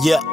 Yeah.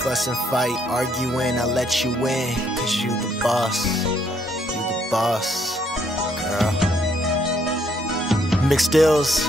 Fuss and fight, arguing, I let you win. Cause you the boss. You the boss, girl. Mixed deals.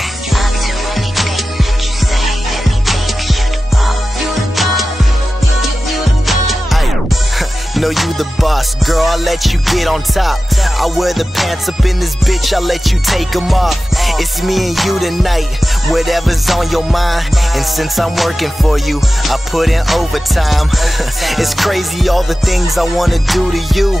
The boss, girl, I let you get on top. I wear the pants up in this bitch, I let you take them off. It's me and you tonight, whatever's on your mind. And since I'm working for you, I put in overtime. it's crazy all the things I wanna do to you.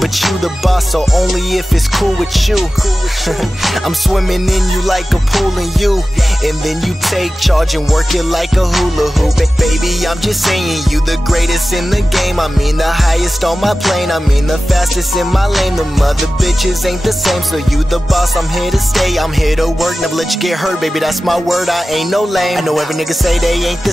But you the boss, so only if it's cool with you. I'm swimming in you like a pool in you. And then you take charge and work it like a hula hoop. Baby, I'm just saying you the greatest in the game. I mean the highest on my plane. I mean the fastest in my lane. The mother bitches ain't the same. So you the boss, I'm here to stay. I'm here to work, never let you get hurt, baby. That's my word. I ain't no lame. I know every nigga say they ain't the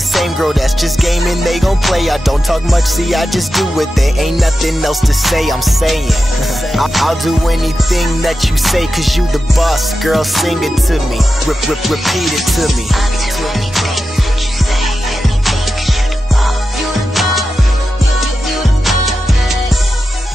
same, girl. That's just gaming. They gon' play. I don't talk much, see, I just do it. There ain't nothing else to say. I'm saying I'll do anything that you say, cause you the boss. Girl, sing it to me. Rip, rip, repeat it to me.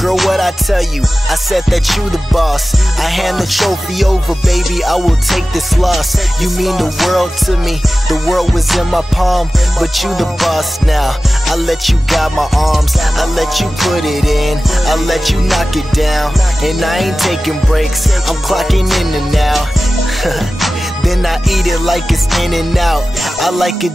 Girl, what I tell you? I said that you the boss. I hand the trophy over, baby. I will take this loss. You mean the world to me. The world was in my palm, but you the boss now. I let you guide my arms. I let you put it in. I let you knock it down. And I ain't taking breaks. I'm clocking in and out. Then I eat it like it's In-N-Out. I like it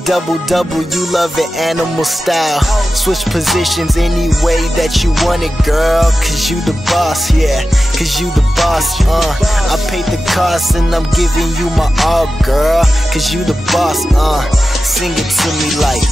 double double, you love it animal style. Switch positions any way that you want it, girl. Cause you the boss, yeah. Cause you the boss, uh. I paid the cost and I'm giving you my all, girl. Cause you the boss, uh. Sing it to me like,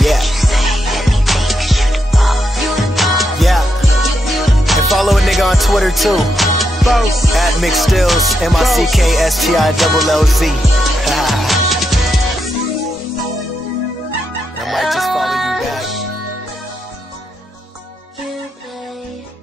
yeah. Yeah. And follow a nigga on Twitter too. At Mick Stillz, M I C K S T I double L Z. I might just follow you back.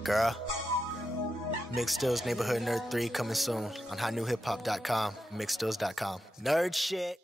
Girl. Mick Stillz Neighborhood Nerd 3 coming soon on hotnewhiphop.com, mickstillz.com. Nerd shit.